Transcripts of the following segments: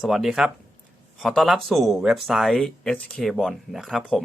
สวัสดีครับ ขอต้อนรับสู่เว็บไซต์ HK b o l นะครับผม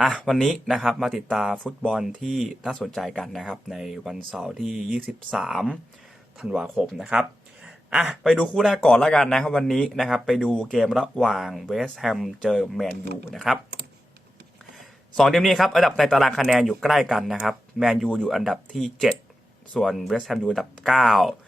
อะวันนี้นะครับมาติดตามฟุตบอลที่น่าสนใจกันนะครับ ในวันเสาร์ที่ 23 ธันวาคมนะครับอะไปดูคู่แรกก่อนล้วกันนะครับวันนี้นะครับ ไปดูเกมระหว่างเวสต์แฮมเจอแมนยูนะครับสองทีมนี้ครับอันดับในตารางคะแนนอยู่ใกล้กันนะครับแมนยูอยู่อันดับที่ 7 ส่วนเวสต์แฮมอยู่อันดับ 9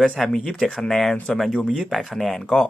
วสต์แฮมมี 27 คะแนน ส่วนแมนยูมี 28 คะแนน ก็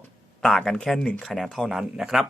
ต่างกันแค่ 1 คะแนนเท่านั้นนะครับ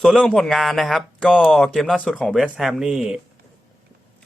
ส่วนเรื่องผลงานนะครับ ก็เกมล่าสุดของเวสต์แฮมนี่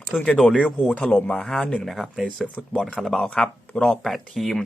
เพิ่งจะโดนลิเวอร์พูลถล่มมา 5-1 นะครับ ในศึกฟุตบอลคาราบาวครับ รอบ 8 ทีม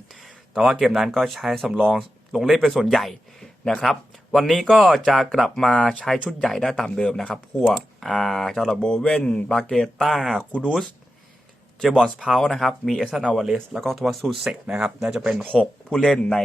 แต่ว่าเกมนั้นก็ใช้สำรองลงเล่นเป็นส่วนใหญ่นะครับ วันนี้ก็จะกลับมาใช้ชุดใหญ่ได้ตามเดิมนะครับ พวกอาจาร์โบเวนบาเกต้าคูดุส จบอสเพานะครับ มีเอสันอาวาเลสแล้วก็ทมัสซูเซกนะครับ น่าจะเป็น 6 ผู้เล่นใน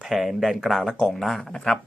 แผนแดนกลางและกองหน้านะครับ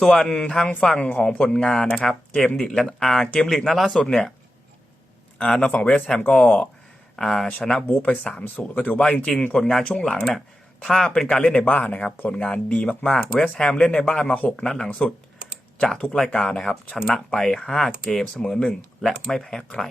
ส่วนทางฝั่งของผลงานนะครับ เกมลีกและอาเกมลีกนัดล่าสุดเนี่ยอาทางฝั่งเวสต์แฮมก็อาชนะบู๊ไป3-0 ก็ถือว่าจริงๆ ผลงานช่วงหลังเนี่ย ถ้าเป็นการเล่นในบ้านนะครับ ผลงานดีมากๆ เวสต์แฮมเล่นในบ้านมา 6 นัดหลังสุด จากทุกรายการนะครับ ชนะไป 5 เกมเสมอ 1 และไม่แพ้ใคร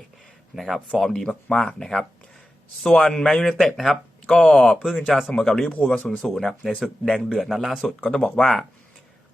นะครับฟอร์มดีมากๆนะครับ ส่วนแมนยู i นเต็ดนะครับก็เพิ่งจะเสมอกับลิเวอร์พูลมา0 0นะครับในศึกแดงเดือดนัดล่าสุดก็ต้องบอกว่า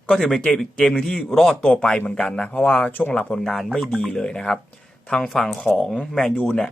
ก็ถือเป็นเกมอีกเกมหนึงที่รอดตัวไปเหมือนกันนะ เพราะว่าช่วงหลังผลงานไม่ดีเลยนะครับ ทางฝั่งของแมนยูเนี่ย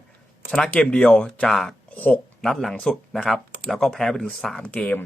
ชนะเกมเดียวจาก 6 นัดหลังสุดนะครับ แล้วก็แพ้ไปถึง 3 เกม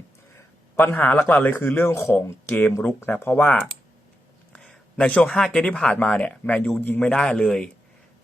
ปัญหาหลักๆเลยคือเรื่องของเกมรุกนะเพราะว่าในช่วง 5 เกมที่ผ่านมาเนี่ยแมนยูยิงไม่ได้เลย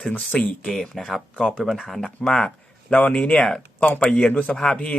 ถึง 4 เกมนะครับ ก็เป็นปัญหาหนักมาก แล้ววันนี้เนี่ยต้องไปเยือนด้วยสภาพที่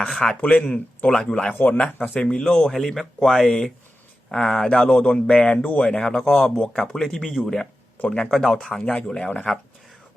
าขาดผู้เล่นตัวหลักอยู่หลายคนนะกาเซมิโลแฮร์รี่แม็กไกวาดาโลโดนแบนด้วยนะครับ แล้วก็บวกกับผู้เล่นที่มีอยู่เนี่ยผลงานก็เดาทางยากอยู่แล้วนะครับ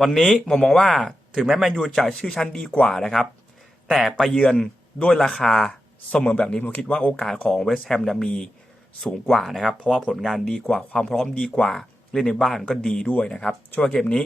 วันนี้ผมมองว่าถึงแม้แมนยูจะชื่อชั้นดีกว่านะครับ แต่ไปเยือนด้วยราคาเสมอแบบนี้ผมคิดว่าโอกาสของเวสต์แฮมจะมีสูงกว่านะครับ เพราะว่าผลงานดีกว่าความพร้อมดีกว่า เล่นในบ้านก็ดีด้วยนะครับช่วงเกมนี้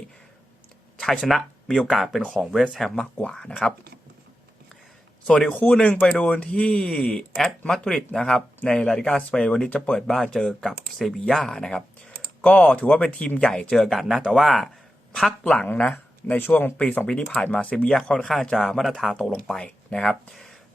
ชัยชนะมีโอกาสเป็นของเวสต์แฮมมากกว่านะครับ ส่วนอีกคู่หนึ่งไปดูที่แอตมาดริดนะครับในลาลิกาสเปนวันนี้จะเปิดบ้านเจอกับเซบีย่านะครับก็ถือว่าเป็นทีมใหญ่เจอกันนะ แต่ว่าพักหลังนะในช่วงปี 2 ปีที่ผ่านมาเซบีย่าค่อนข้างจะมาตรฐานตกลงไปนะครับ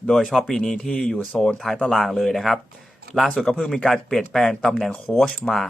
โดยเฉพาะปีนี้ที่อยู่โซนท้ายตารางเลยนะครับ ล่าสุดก็เพิ่งมีการเปลี่ยนแปลงตำแหน่งโค้ชมา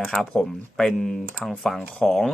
นะครับผมเป็นทางฝั่งของ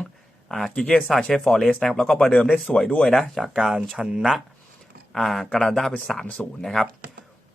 กิเกซาเชฟฟอร์เรสนะครับแล้วก็ประเดิมได้สวยด้วยนะจากการชนะอ่ากราดาไป 3-0 นะครับ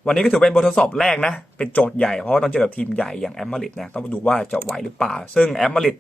วันนี้ก็ถือเป็นบททดสอบแรกนะ เป็นโจทย์ใหญ่เพราะต้องเจอกับทีมใหญ่อย่างแอมมาริดนะ ต้องดูว่าจะไหวหรือเปล่า ซึ่งแอมมาริด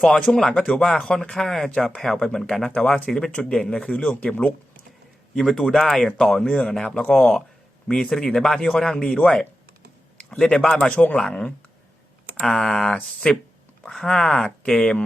ฟอร์ช่วงหลังก็ถือว่าค่อนข้างจะแผ่วไปเหมือนกันนะ แต่ว่าสิ่งที่เป็นจุดเด่นเลยคือเรื่องของเกมลุก ยิงประตูได้อย่างต่อเนื่องนะครับ แล้วก็มีสถิติในบ้านที่ค่อนข้างดีด้วย เล่นในบ้านมาช่วงหลัง อ่าสิบห้าเกม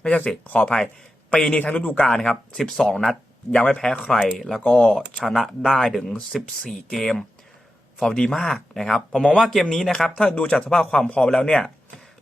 ไม่ใช่สิขออภัย ปีนี้ทั้งฤดูกาลนะครับสิบสองนัด ยังไม่แพ้ใคร แล้วก็ชนะได้ถึงสิบสี่เกม ฟอร์มดีมากนะครับผมมองว่าเกมนี้นะครับ ถ้าดูจากสภาพความพร้อมแล้วเนี่ย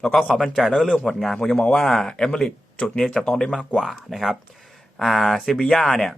แล้วก็ความมั่นใจแล้วก็เรื่องผลงาน ผมยังมองว่าเอมิริตจุดนี้จะต้องได้มากกว่านะครับอ่าเซบีย่าเนี่ย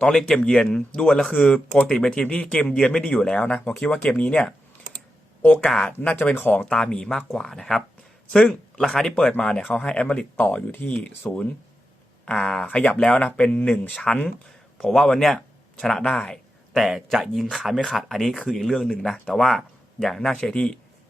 ต้องเล่นเกมเยือนด้วยแล้วคือโปกติเป็นทีมที่เกมเยือนไม่ดีอยู่แล้วนะผมคิดว่าเกมนี้เนี่ย โอกาสน่าจะเป็นของตาหมีมากกว่านะครับ ซึ่งราคาที่เปิดมาเนี่ยเขาให้แอมมาริดต่ออยู่ที่ศูนย์อ่าขยับแล้วนะเป็น 1 ชั้น ผมว่าวันเนี้ยชนะได้ แต่จะยิงขาดไม่ขาดอันนี้คืออีกเรื่องหนึ่งนะ แต่ว่าอย่างน่าเชียร์ที่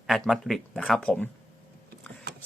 แอดมาดริดนะครับผม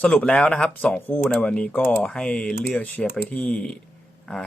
สรุปแล้วนะครับ 2 คู่ในวันนี้ก็ให้เลือกเชียร์ไปที่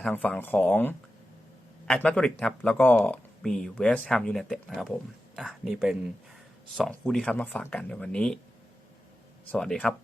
ทางฝั่งของแอดมาดริดครับ แล้วก็มีเวสต์แฮมยูไนเต็ดนะครับผม อะ นี่เป็น 2 คู่ที่คัดมาฝากกันในวันนี้ สวัสดีครับ